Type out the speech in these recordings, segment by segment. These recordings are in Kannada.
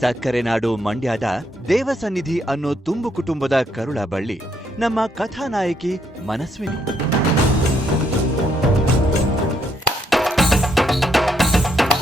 ಸಕ್ಕರೆ ನಾಡು ಮಂಡ್ಯದ ದೇವಸನ್ನಿಧಿ ಅನ್ನೋ ತುಂಬು ಕುಟುಂಬದ ಕರುಳ ಬಳ್ಳಿ. ನಮ್ಮ ಕಥಾನಾಯಕಿ ಮನಸ್ವಿನಿ.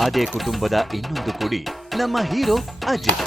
ಅದೇ ಕುಟುಂಬದ ಇನ್ನೊಂದು ಕುಡಿ ನಮ್ಮ ಹೀರೋ ಅಜಿತ್.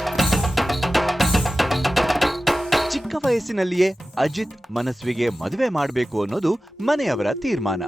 ಚಿಕ್ಕ ವಯಸ್ಸಿನಲ್ಲಿಯೇ ಅಜಿತ್ ಮನಸ್ವಿಗೆ ಮದುವೆ ಮಾಡಬೇಕು ಅನ್ನೋದು ಮನೆಯವರ ತೀರ್ಮಾನ.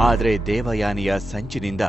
ಆದ್ರೆ ದೇವಯಾನಿಯ ಸಂಚಿನಿಂದ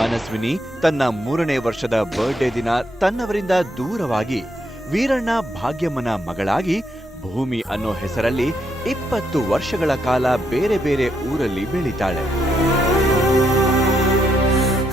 ಮನಸ್ವಿನಿ ತನ್ನ ಮೂರನೇ ವರ್ಷದ ಬರ್ಡೇ ದಿನ ತನ್ನವರಿಂದ ದೂರವಾಗಿ ವೀರಣ್ಣ ಭಾಗ್ಯಮ್ಮನ ಮಗಳಾಗಿ ಭೂಮಿ ಅನ್ನೋ ಹೆಸರಲ್ಲಿ ಇಪ್ಪತ್ತು ವರ್ಷಗಳ ಕಾಲ ಬೇರೆ ಬೇರೆ ಊರಲ್ಲಿ ಬೆಳೀತಾಳೆ.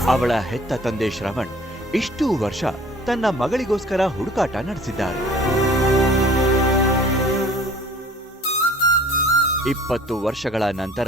ಅವಳ ಹೆತ್ತ ತಂದೆ ಶ್ರವಣ್ ಇಷ್ಟೂ ವರ್ಷ ತನ್ನ ಮಗಳಿಗೋಸ್ಕರ ಹುಡುಕಾಟ ನಡೆಸಿದ್ದಾರೆ. ಇಪ್ಪತ್ತು ವರ್ಷಗಳ ನಂತರ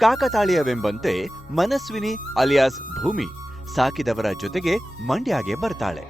ಕಾಕತಾಳೀಯವೆಂಬಂತೆ ಮನಸ್ವಿನಿ ಅಲಿಯಾಸ್ ಭೂಮಿ ಸಾಕಿದವರ ಜೊತೆಗೆ ಮಂಡ್ಯಗೆ ಬರ್ತಾಳೆ.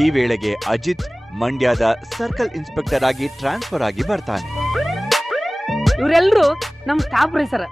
ಈ ವೇಳೆಗೆ ಅಜಿತ್ ಮಂಡ್ಯದ ಸರ್ಕಲ್ ಇನ್ಸ್ಪೆಕ್ಟರ್ ಆಗಿ ಟ್ರಾನ್ಸ್ಫರ್ ಆಗಿ ಬರ್ತಾನೆ. ಇವರೆಲ್ಲರೂ ನಮ್ ಸ್ಟಾಫ್ ರೀ ಸರ್.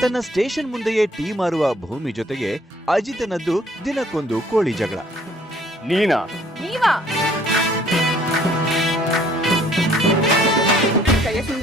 ತನ್ನ ಸ್ಟೇಷನ್ ಮುಂದೆಯೇ ಟೀ ಮಾರುವ ಭೂಮಿ ಜೊತೆಗೆ ಅಜಿತನದ್ದು ದಿನಕ್ಕೊಂದು ಕೋಳಿ ಜಗಳ. ನೀನಾ? ನೀವಾ?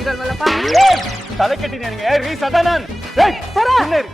ಕೈಯ ಸುಂದಿರಲ್ವಲ್ಲಪ್ಪ ತಲೆ ಕೆಟ್ಟಿದೆ ನನಗೆ. ರೀ ಸದಾನಂದ್ ಏಯ್, ಸುಮ್ನೆ ಇರಿ.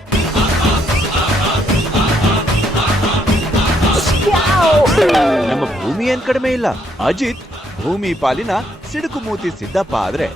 ನಮ್ಮ ಭೂಮಿ ಏನ್ ಕಡಿಮೆ ಇಲ್ಲ. ಅಜಿತ್ ಭೂಮಿ ಪಾಲಿನ ಸಿಡುಕು ಮೂತಿ ಸಿದ್ದಪ್ಪ ಆದ್ರೆ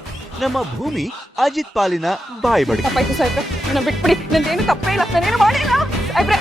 ನಮ್ಮ ಭೂಮಿ ಅಜಿತ್ ಪಾಲಿನ ಬಾಯಿ ಬಡಿ ತಪ್ಪಾಯ್ತು ಸಾಹೇಬ್ರೆ. ನನ್ನ ಬಿಟ್ಬಿಡಿ. ನಂದೇನು ತಪ್ಪೇ ಇಲ್ಲ. ನಾನೇನು ಮಾಡಿಲ್ಲ. ಸಾಹೇಬ್ರೆ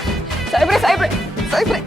ಸಾಹೇಬ್ರೆ ಸಾಹೇಬ್ರೆ ಸಾಹೇಬ್ರೆ.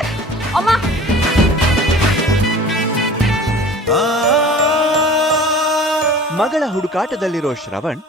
ಅಮ್ಮ. ಮಗಳ ಹುಡುಕಾಟದಲ್ಲಿರೋ ಶ್ರವಣ್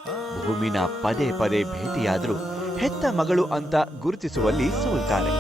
ಭೂಮಿನ ಪದೇ ಪದೇ ಭೇಟಿಯಾದರೂ ಹೆತ್ತ ಮಗಳು ಅಂತ ಗುರುತಿಸುವಲ್ಲಿ ಸೋಲ್ತಾರೆ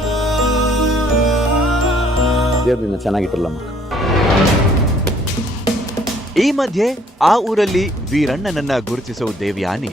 ಈ ಮಧ್ಯೆ ಆ ಊರಲ್ಲಿ ವೀರಣ್ಣನನ್ನ ಗುರುತಿಸೋ ದೇವ್ಯಾನಿ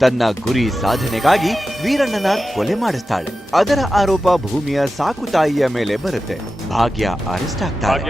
ತನ್ನ ಗುರಿ ಸಾಧನೆಗಾಗಿ ವೀರಣ್ಣನ ಕೊಲೆ ಮಾಡಿಸ್ತಾಳೆ. ಅದರ ಆರೋಪ ಭೂಮಿಯ ಸಾಕು ತಾಯಿಯ ಮೇಲೆ ಬರುತ್ತೆ. ಭಾಗ್ಯ ಅರೆಸ್ಟ್ ಆಗ್ತಾಳೆ.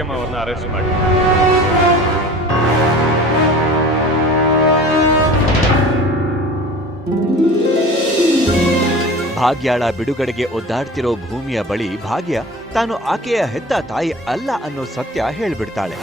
ಭಾಗ್ಯಾಳ ಬಿಡುಗಡೆಗೆ ಒದ್ದಾಡ್ತಿರೋ ಭೂಮಿಯ ಬಳಿ ಭಾಗ್ಯ ತಾನು ಆಕೆಯ ಹೆತ್ತ ತಾಯಿ ಅಲ್ಲ ಅನ್ನೋ ಸತ್ಯ ಹೇಳ್ಬಿಡ್ತಾಳೆ.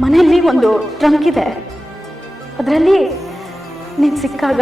ಮನೆಯಲ್ಲಿ ಒಂದು ಟ್ರಂಕ್ ಇದೆ. ಅದರಲ್ಲಿ ನೀನ್ ಸಿಕ್ಕಾಗ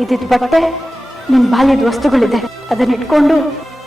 ಇದ್ದಿದ್ ಬಟ್ಟೆ ನಿನ್ ಬಾಲ್ಯದ ವಸ್ತುಗಳಿದೆ. ಅದನ್ನ ಇಟ್ಕೊಂಡು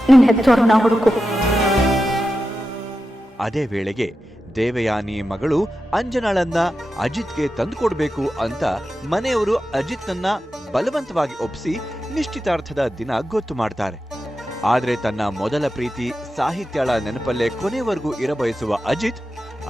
ನಿನ್ ಹೆತ್ತೋರ್ನ ಹುಡುಕು. ಅದೇ ವೇಳೆಗೆ ದೇವಯಾನಿ ಮಗಳು ಅಂಜನಾಳನ್ನ ಅಜಿತ್ಗೆ ತಂದುಕೊಡ್ಬೇಕು ಅಂತ ಮನೆಯವರು ಅಜಿತ್ನನ್ನ ಬಲವಂತವಾಗಿ ಒಪ್ಪಿಸಿ ನಿಶ್ಚಿತಾರ್ಥದ ದಿನ ಗೊತ್ತು ಮಾಡ್ತಾರೆ. ಆದರೆ ತನ್ನ ಮೊದಲ ಪ್ರೀತಿ ಸಾಹಿತ್ಯಳ ನೆನಪಲ್ಲೇ ಕೊನೆವರೆಗೂ ಇರಬಯಸುವ ಅಜಿತ್,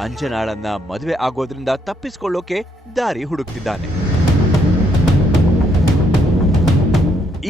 ಅಂಜನಾಳನ್ನ ಮದುವೆ ಆಗೋದ್ರಿಂದ ತಪ್ಪಿಸಿಕೊಳ್ಳೋಕೆ ದಾರಿ ಹುಡುಕ್ತಿದ್ದಾನೆ.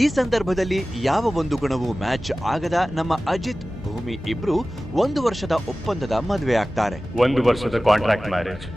ಈ ಸಂದರ್ಭದಲ್ಲಿ ಯಾವ ಒಂದು ಗುಣವೂ ಮ್ಯಾಚ್ ಆಗದ ನಮ್ಮ ಅಜಿತ್, ಭೂಮಿ ಇಬ್ರು ಒಂದು ವರ್ಷದ ಒಪ್ಪಂದದ ಮದುವೆ ಆಗ್ತಾರೆ. ಒಂದು ವರ್ಷದ ಕಾಂಟ್ರಾಕ್ಟ್ ಮ್ಯಾರೇಜ್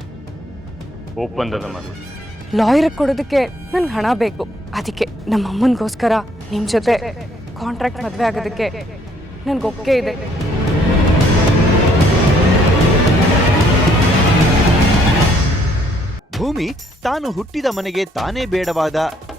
ಒಪ್ಪಂದದ ಮದುವೆ. ಲಾಯರ್ ಕೊಡೋದಕ್ಕೆ ನನ್ಗೆ ಹಣ ಬೇಕು. ಅದಕ್ಕೆ ನಮ್ಮ ಅಮ್ಮನಿಗೋಸ್ಕರ ನಿಮ್ಮ ಜೊತೆ ಕಾಂಟ್ರಾಕ್ಟ್ ಮದುವೆ ಆಗೋದಕ್ಕೆ ನನ್ಗೆ ಒಪ್ಪಿಗೆ ಇದೆ. ಭೂಮಿ ತಾನು ಹುಟ್ಟಿದ ಮನೆಗೆ ತಾನೇ ಬೇಡವಾದ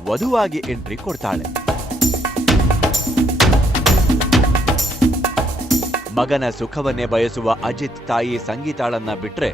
ವಧುವಾಗಿ ಎಂಟ್ರಿ ಕೊಡ್ತಾಳೆ. ಮಗನ ಸುಖವನ್ನೇ ಬಯಸುವ ಅಜಿತ್ ತಾಯಿ ಸಂಗೀತಾಳನ್ನ ಬಿಟ್ರೆ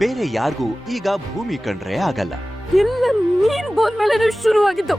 ಬೇರೆ ಯಾರಿಗೂ ಈಗ ಭೂಮಿ ಕಂಡ್ರೆ ಆಗಲ್ಲ. ಎಲ್ಲ ನೀನ್ ಬೋದ್ಮೇಲೆ ಶುರುವಾಗಿದ್ದು.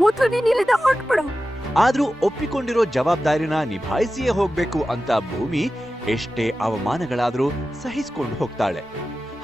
ಮೊದಲು ನೀನ್ ಇಲ್ಲಿಂದ ಹೊರಟ್ಬಿಡ. ಆದ್ರೂ ಒಪ್ಪಿಕೊಂಡಿರೋ ಜವಾಬ್ದಾರಿನ ನಿಭಾಯಿಸಿಯೇ ಹೋಗ್ಬೇಕು ಅಂತ ಭೂಮಿ ಎಷ್ಟೇ ಅವಮಾನಗಳಾದ್ರೂ ಸಹಿಸಿಕೊಂಡು ಹೋಗ್ತಾಳೆ.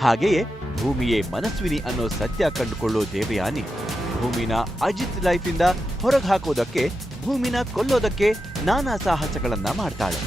ಹಾಗೆಯೇ ಭೂಮಿಯೇ ಮನಸ್ವಿನಿ ಅನ್ನೋ ಸತ್ಯ ಕಂಡುಕೊಳ್ಳೋ ದೇವಯಾನಿ ಭೂಮಿನ ಅಜಿತ್ ಲೈಫಿಂದ ಹೊರಗೆ ಹಾಕೋದಕ್ಕೆ, ಭೂಮಿನ ಕೊಲ್ಲೋದಕ್ಕೆ ನಾನಾ ಸಾಹಸಗಳನ್ನ ಮಾಡ್ತಾಳೆ.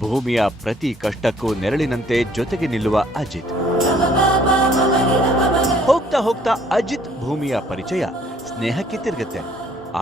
ಭೂಮಿಯ ಪ್ರತಿ ಕಷ್ಟಕ್ಕೂ ನೆರಳಿನಂತೆ ಜೊತೆಗೆ ನಿಲ್ಲುವ ಅಜಿತ್. ಹೋಗ್ತಾ ಹೋಗ್ತಾ ಅಜಿತ್ ಭೂಮಿಯ ಪರಿಚಯ, ಸ್ನೇಹಕ್ಕೆ ತಿರುಗುತ್ತೆ.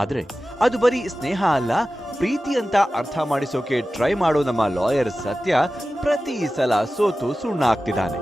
ಆದ್ರೆ ಅದು ಬರೀ ಸ್ನೇಹ ಅಲ್ಲ, ಪ್ರೀತಿ ಅಂತ ಅರ್ಥ ಮಾಡಿಸೋಕೆ ಟ್ರೈ ಮಾಡೋ ನಮ್ಮ ಲಾಯರ್ ಸತ್ಯ ಪ್ರತಿ ಸಲ ಸೋತು ಸುಣ್ಣ ಆಗ್ತಿದ್ದಾನೆ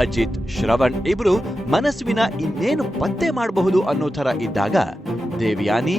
ಅಜಿತ್, ಶ್ರವಣ್ ಇಬ್ರು ಮನಸ್ವಿನ ಇನ್ನೇನು ಪತ್ತೆ ಮಾಡಬಹುದು ಅನ್ನೋ ಥರ ಇದ್ದಾಗ ದೇವ್ಯಾನಿ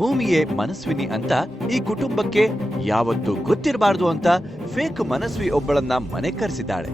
ಭೂಮಿಯೇ ಮನಸ್ವಿನಿ ಅಂತ ಈ ಕುಟುಂಬಕ್ಕೆ ಯಾವತ್ತೂ ಗೊತ್ತಿರಬಾರದು ಅಂತ ಫೇಕ್ ಮನಸ್ವಿ ಒಬ್ಬಳನ್ನ ಮನೆ ಕರೆಸಿದ್ದಾಳೆ.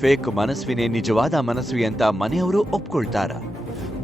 ಫೇಕ್ ಮನಸ್ವಿನೇ ನಿಜವಾದ ಮನಸ್ವಿ ಅಂತ ಮನೆಯವರು ಒಪ್ಕೊಳ್ತಾರ.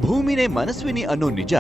ಭೂಮಿನೇ ಮನಸ್ವಿನಿ ಅನ್ನೋ ನಿಜ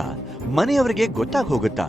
ಮನೆಯವರಿಗೆ ಗೊತ್ತಾಗ್ ಹೋಗುತ್ತಾ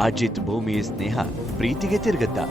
ಅಜಿತ್ ಭೂಮಿ ಸ್ನೇಹ ಪ್ರೀತಿಗೆ ತಿರುಗುತ್ತಾ.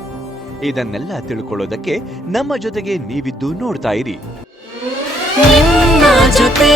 ಇದನ್ನೆಲ್ಲ ತಿಳ್ಕೊಳ್ಳೋದಕ್ಕೆ ನಮ್ಮ ಜೊತೆಗೆ ನೀವಿದ್ದು ನೋಡ್ತಾ ಇರಿ. ಜೊತೆ